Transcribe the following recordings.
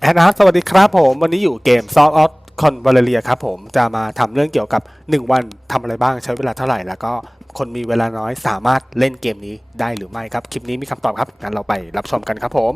แอนนะครับสวัสดีครับผม วันนี้อยู่เกม Sort of Convaleria ครับผมจะมาทำเรื่องเกี่ยวกับ 1 วันทำอะไรบ้างใช้เวลาเท่าไหร่ แล้วก็คนมีเวลาน้อยสามารถเล่นเกมนี้ได้หรือไม่ครับ คลิปนี้มีคำตอบครับงั้นเราไปรับชมกันครับผม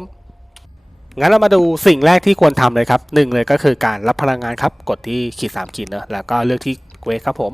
งั้นเรามาดูสิ่งแรกที่ควรทำเลยครับหนึ่งเลยก็คือการรับพลังงานครับ กดที่ขีด3ขีดเนอะแล้วก็เลือกที่เวสครับผม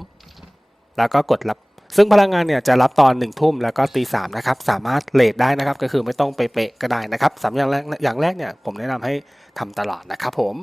แล้วก็กดรับ ซึ่งพลังงานเนี่ยจะรับตอน1นึ่ทุ่มแล้วก็ตีสามนะครับสามารถเลทได้นะครับก็คือไม่ต้องไปเป๊ะก็ได้นะครับสามอย่างแรกอย่างแรกเนี่ยผมแนะนำให้ทำตลอดนะครับผม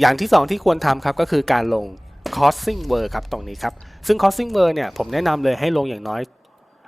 อย่างที่ 2 ที่ควรทำครับก็คือการลง crossing word ครับตรงนี้ครับซึ่ง crossing word เนี่ยผมแนะนำเลยให้ลงอย่างน้อย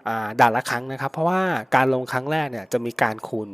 อด่านละครั้งนะครับ เพราะว่าการลงครั้งแรกเนี่ยจะมีการคูณ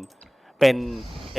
เป็น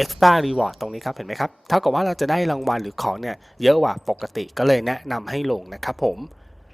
extra reward ตรงนี้ครับเห็นไหมครับเท่ากับว่าเราจะได้รางวัลหรือของเนี่ยเยอะกว่าปกติก็เลยแนะนำให้ลงนะครับผม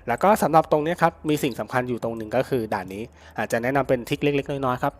แล้วก็สำหรับตรงนี้ครับมีสิ่งสำคัญอยู่ตรงหนึ่งก็คือด่านนี้ อาจจะแนะนำเป็นทริกเล็ก ๆ น้อยๆครับ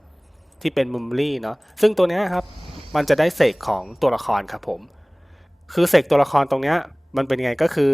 ที่เป็นมุมลี่เนาะซึ่งตัวนี้ครับมันจะได้เสกของตัวละครครับผม คือเสกตัวละครตรงนี้มันเป็นยังไงก็คือ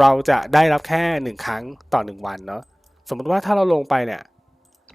เราจะได้รับแค่หนึ่งครั้งต่อหนึ่งวันเนาะสมมติว่าถ้าเราลงไปเนี่ย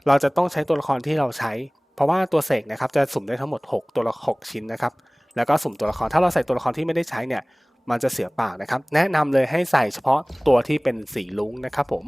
เราจะต้องใช้ตัวละครที่เราใช้ เพราะว่าตัวเสกนะครับจะสุ่มได้ทั้งหมด 6 ตัวละหกชิ้นนะครับแล้วก็สุ่มตัวละครถ้าเราใส่ตัวละครที่ไม่ได้ใช้เนี่ย มันจะเสียปากนะครับ แนะนำเลยให้ใส่เฉพาะตัวที่เป็นสีลุ้งนะครับผม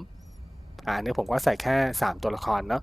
อ่าเนี่ยผมก็ใส่แค่ 3 ตัวละครเนาะ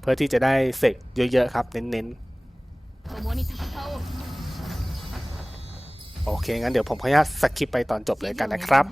เพื่อที่จะได้เสกเยอะๆครับ เน้นๆ โอเค งั้นเดี๋ยวผมขออนุญาตสกิปไปตอนจบเลยกันนะครับ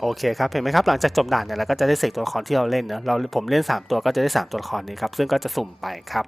โอเคครับเห็นไหมครับหลังจากจบด่านเนี่ยเราก็จะได้เสกตัวละครที่เราเล่นเนาะเราผมเล่น 3 ตัวก็จะได้ 3 ตัวละครนี้ครับซึ่งก็จะสุ่มไปครับ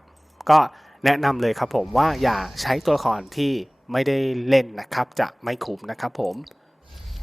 ก็แนะนำเลยครับผมว่าอย่าใช้ตัวละครที่ ไม่ได้เล่นนะครับจะไม่คุ้มนะครับผม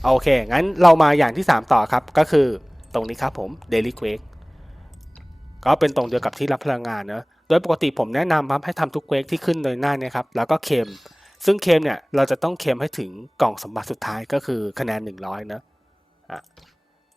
โอเค งั้นเรามาอย่างที่ 3 ต่อครับ ก็คือตรงนี้ครับผม Daily Quake ก็เป็นตรงเดียวกับที่รับพลังงานเนอะโดยปกติผมแนะนำครับให้ทำทุกเควกที่ขึ้นโดยหน้าเนี่ยครับ แล้วก็เคม ซึ่งเคมเนี่ย เราจะต้องเคมให้ถึงกล่องสมบัติสุดท้ายก็คือคะแนน 100นะอะ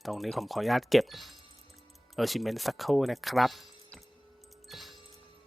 ตรงนี้ผมขออนุญาตเก็บ achievement สักครู่นะครับ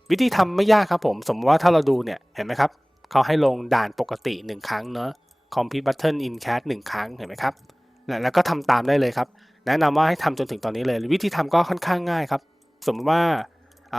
วิธีทำไม่ยากครับผม สมมติว่าถ้าเราดูเนี่ย เห็นไหมครับ เขาให้ลงด่านปกติ 1 ครั้งเนาะ complete button in cat 1 ครั้งเห็นไหมครับ แล้วก็ทำตามได้เลยครับ แนะนำว่าให้ทำจนถึงตอนนี้เลย วิธีทำก็ค่อนข้างง่ายครับ สมมติว่า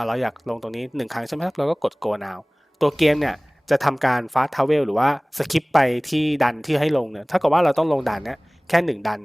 เราอยากลงตรงนี้ 1 ครั้งใช่ไหมครับ เราก็กด go now ตัวเกมเนี่ยจะทำการ fast travel หรือว่าสคิปไปที่ดันที่ให้ลงเนี่ย ถ้าเกับว่าเราต้องลงด่านเนี้ยแค่ 1 ดัน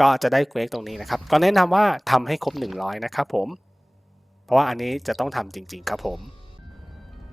ก็จะได้เควกตรงนี้นะครับ ก็แนะนำว่าทำให้ครบ 100 นะครับผม เพราะว่าอันนี้จะต้องทำจริง ๆ ครับผม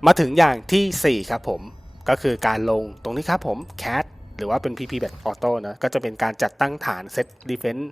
มาถึงอย่างทีสี่4 ครับผม ก็คือการลงตรงนี้ครับผม cat หรือว่าเป็น pp แบบ auto นะก็จะเป็นการจัดตั้งฐานเซต defense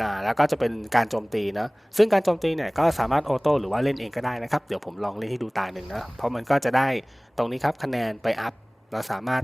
นะแล้วก็จะเป็นการโจมตีนะซึ่งการโจมตีเนี่ยก็สามารถออโต้หรือว่าเล่นเองก็ได้นะครับ เดี๋ยวผมลองเล่นให้ดูตาหนึ่งนะ เพราะมันก็จะได้ตรงนี้ครับคะแนนไปอัพ เราสามารถ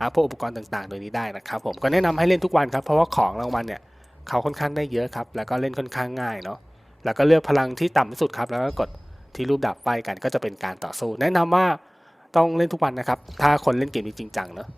อัพพวกอุปกรณ์ต่างๆ โดยนี้ได้นะครับ ผมก็แนะนำให้เล่นทุกวันครับ เพราะว่าของรางวัลเนี่ยเขาค่อนข้างได้เยอะครับ แล้วก็เล่นค่อนข้างง่ายเนาะแล้วก็เลือกพลังที่ต่ำที่สุดครับ แล้วก็กดที่รูปดาบไฟกันก็จะเป็นการต่อสู้ แนะนำว่า ต้องเล่นทุกวันนะครับ ถ้าคนเล่นเกมจริงจังเนาะ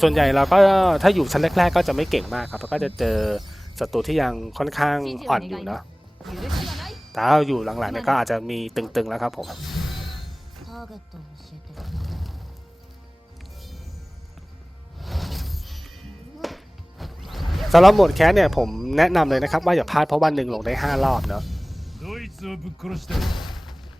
ส่วนใหญ่เราก็ถ้าอยู่ชั้นแรกๆ ก็จะไม่เก่งมากครับก็จะเจอศัตรูที่ยังค่อนข้างอ่อนอยู่เนาะแต่ถ้าอยู่หลังๆเนี่ยก็อาจจะมีตึงๆแล้วครับผมสำหรับหมดแคสเนี่ยผมแนะนำเลยนะครับว่าอย่าพลาดเพราะวันหนึ่งลงได้ 5 รอบเนาะ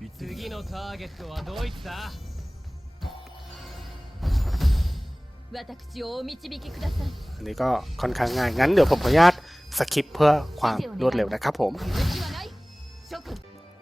ドイツをぶっ殺して言ってみ次のターゲットはドイツだ私をお導きください อันนี้ก็ค่อนข้างง่าย งั้นเดี๋ยวผมขออนุญาตสคิปเพื่อความรวดเร็วนะครับผม 許しはない諸君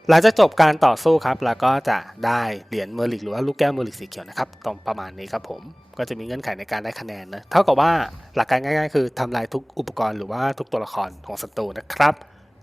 หลังจากจบการต่อสู้ครับแล้วก็จะได้เหรียญเมอร์ลิกหรือว่าลูกแก้วเมอร์ลิกสีเขียวนะครับตรงประมาณนี้ครับผมก็จะมีเงื่อนไขในการได้คะแนนนะเท่ากับว่าหลักการง่ายๆ คือทำลายทุกอุปกรณ์หรือว่าทุกตัวละครของศัตรูนะครับ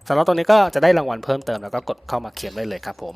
สำหรับตรงนี้ก็จะได้รางวัลเพิ่มเติมแล้วก็กดเข้ามาเขียนได้เลยครับผม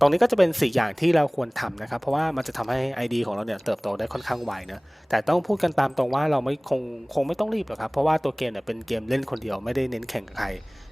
ตรงนี้ก็จะเป็นสี่อย่างที่เราควรทำนะครับ เพราะว่ามันจะทำให้ ID ของเราเนี่ยเติบโตได้ค่อนข้างไวนะแต่ต้องพูดกันตามตรงว่าเราไม่คงคงไม่ต้องรีบหรอกครับ เพราะว่าตัวเกมเนี่ยเป็นเกมเล่นคนเดียวไม่ได้เน้นแข่งกับใคร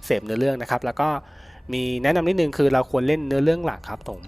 เสพเนื้อเรื่องนะครับ แล้วก็มีแนะนำนิดนึงคือเราควรเล่นเนื้อเรื่องหลักครับผม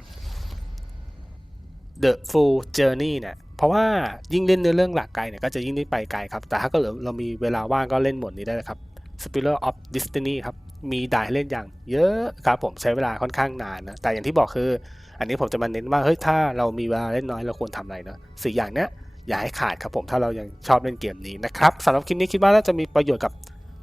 The Full Journey เนี่ยเพราะว่ายิ่งเล่นเนื้อเรื่องหลักไกลเนี่ยก็จะยิ่งได้ไปไกลครับ แต่ถ้าเก็เรามีเวลาว่างก็เล่นหมดนี้ได้เลยครับ Spiller of Destiny ครับ มีด่ายให้เล่นอย่างเยอะครับผมใช้เวลาค่อนข้างนานนะแต่อย่างที่บอกคือ อันนี้ผมจะมาเน้นว่าเฮ้ยถ้าเรามีเวลาเล่นน้อยเราควรทำอะไรเนาะสี่อย่างเนี้ยอย่าให้ขาดครับผมถ้าเรายังชอบเล่นเกมนี้นะครับสำหรับคลิปนี้คิดว่าน่าจะมีประโยชน์กับ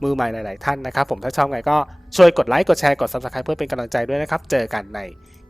มือใหม่หลาย ๆ ท่านนะครับผมถ้าชอบไงก็ช่วยกดไลค์กดแชร์กด subscribe เพื่อเป็นกำลังใจด้วยนะครับ เจอกันใน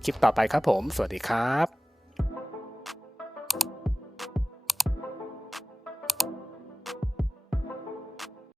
คลิปต่อไปครับผม สวัสดีครับ